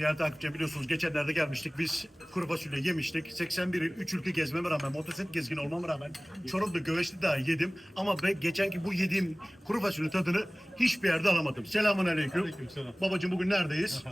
Diğer takipçi biliyorsunuz geçenlerde gelmiştik. Biz kuru fasulye yemiştik. 81 il 3 ülke gezmeme rağmen, motosiklet gezgin olmama rağmen Çorum'da Göveçli daha yedim. Ama ben geçenki bu yediğim kuru fasulye tadını hiçbir yerde alamadım. Selamun aleyküm. Aleykümselam. Babacığım bugün neredeyiz?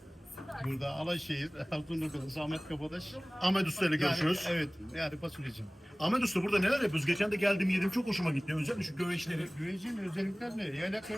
Burada Alaşehir, Altınokulu, Ahmet Kapadaş. Ahmet Usta ile görüşürüz. Yani, evet, yani fasulyeci. Ahmet Usta burada neler yapıyoruz? Geçen de geldim yedim çok hoşuma gitti. Özellikle şu göveçleri. Güvecin özellikler ne? Yaylak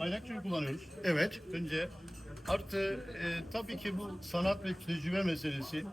aylak suyu kullanıyoruz. Evet. Önce artı e, tabii ki bu sanat ve tecrübe meselesi.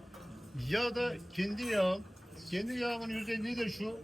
Yağda kendi yağım, kendi yağımın özelliği de şu.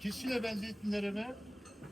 Kişiyle benzetimlerime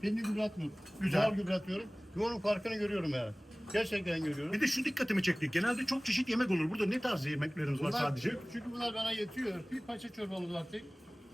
kendi gübre atmıyorum. Güzel. Doğal gübre atıyorum. Ve onun farkını görüyorum yani. Gerçekten görüyorum. Bir de şu dikkatimi çekti. Genelde çok çeşit yemek olur. Burada ne tarz yemeklerimiz var Bunlar- sadece? Çünkü bunlar bana yetiyor. Bir paça çorbamız var tek.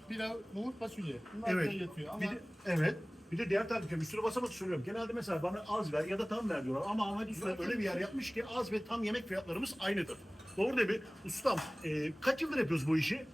Pilav, nohut, fasulye. Bunlar Evet. bana yetiyor. Ama Bir de, evet. Bir de diğer tarafta üstüne basamak söylüyorum. Genelde mesela bana az ver ya da tam ver diyorlar. Ama Ahmet Usta öyle bir yer yapmış ki az ve tam yemek fiyatlarımız aynıdır. Doğru değil mi? Ustam e, kaç yıldır yapıyoruz bu işi?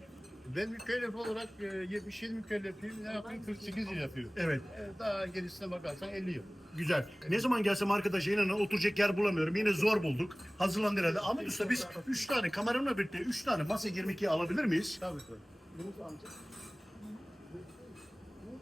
ben mükellef olarak e, 77 mükellefiyim. Ne yapayım? 48 yıl yapıyorum. Evet. E, Daha gerisine bakarsan 50 yıl. Güzel. Ne zaman gelsem arkadaşa inanın oturacak yer bulamıyorum. Yine zor bulduk. Hazırlandı herhalde. Ahmet Usta biz 3 tane kameramla birlikte 3 tane masa 22'ye alabilir miyiz? Tabii tabii.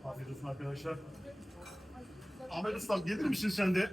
Afiyet olsun arkadaşlar. Ahmet Ustam gelir misin sen de?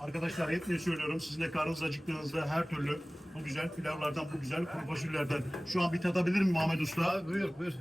Arkadaşlar hep ne söylüyorum sizin karnınız acıktığınızda her türlü bu güzel pilavlardan, bu güzel kuru fasulyelerden. Şu an bir tadabilir miyim Ahmet Usta? Abi buyur buyur.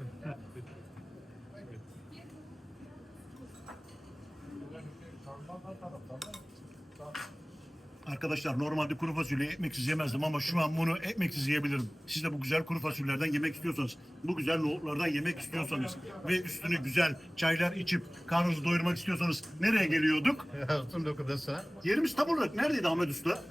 Arkadaşlar normalde kuru fasulye ekmeksiz yemezdim ama şu an bunu ekmeksiz yiyebilirim. Siz de bu güzel kuru fasulyelerden yemek istiyorsanız, bu güzel nohutlardan yemek istiyorsanız ve üstüne güzel çaylar içip karnınızı doyurmak istiyorsanız nereye geliyorduk? Altın Lokadası. Yerimiz tam olarak neredeydi Ahmet Usta?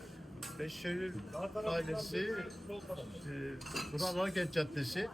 Beşşehir ailesi. E, Arket Caddesi.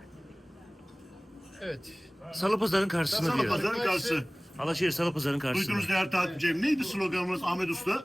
Evet. Salı pazarın karşısında Salı diyor. Pazarı'nın karşısı. Alaşehir Salı pazarın karşısında. Duydunuz değerli takipçilerim. Neydi sloganımız Ahmet Usta?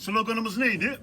Sloganımız neydi?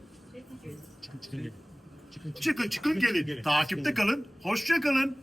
Çıkın çıkın gelin. Takipte kalın. Hoşça kalın.